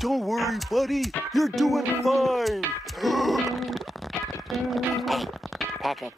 Don't worry, buddy. You're doing fine. Hey, Patrick.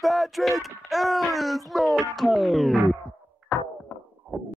Patrick. Air is not good.